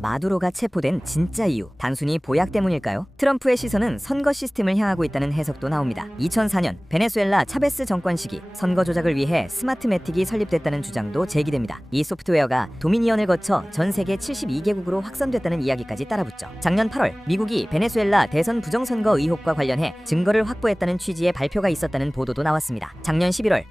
마두로가 체포된 진짜 이유 단순히 보약 때문일까요? 트럼프의 시선은 선거 시스템을 향하고 있다는 해석도 나옵니다. 2004년 베네수엘라 차베스 정권 시기 선거 조작을 위해 스마트 매틱이 설립됐다는 주장도 제기됩니다. 이 소프트웨어가 도미니언을 거쳐 전 세계 72개국으로 확산됐다는 이야기까지 따라붙죠. 작년 8월 미국이 베네수엘라 대선 부정선거 의혹과 관련해 증거를 확보했다는 취지의 발표가 있었다는 보도도 나왔습니다. 작년 11월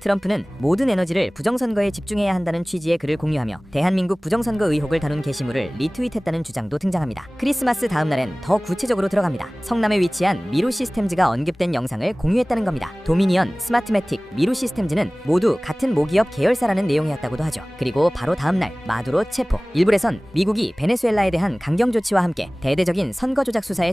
트럼프는 모든 에너지를 부정선거에 집중해야 한다는 취지의 글을 공유하며 대한민국 부정선거 의혹을 다룬 게시물을 리트윗 했다는 주장도 등장합니다. 크리스마스 다음 날엔 더 구체적으로 들어갑니다. 성남에 위치한 미루 시스템즈가 언급된 영상을 공유했다는 겁니다. 도미니언, 스마트매틱, 미루 시스템즈는 모두 같은 모기업 계열사라는 내용이었다고도 하죠. 그리고 바로 다음 날 마두로 체포. 일부에선 미국이 베네수엘라에 대한 강경 조치와 함께 대대적인 선거 조작 수사에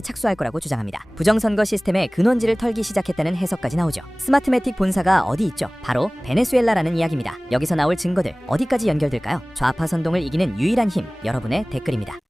착수할 거라고 주장합니다. 부정선거 시스템의 근원지를 털기 시작했다는 해석까지 나오죠. 스마트매틱 본사가 어디 있죠? 바로 베네수엘라라는 이야기입니다. 여기서 나올 증거들 어디까지 연결될까요? 좌파 선동을 이기는 유일한 힘 여러분의 댓글입니다.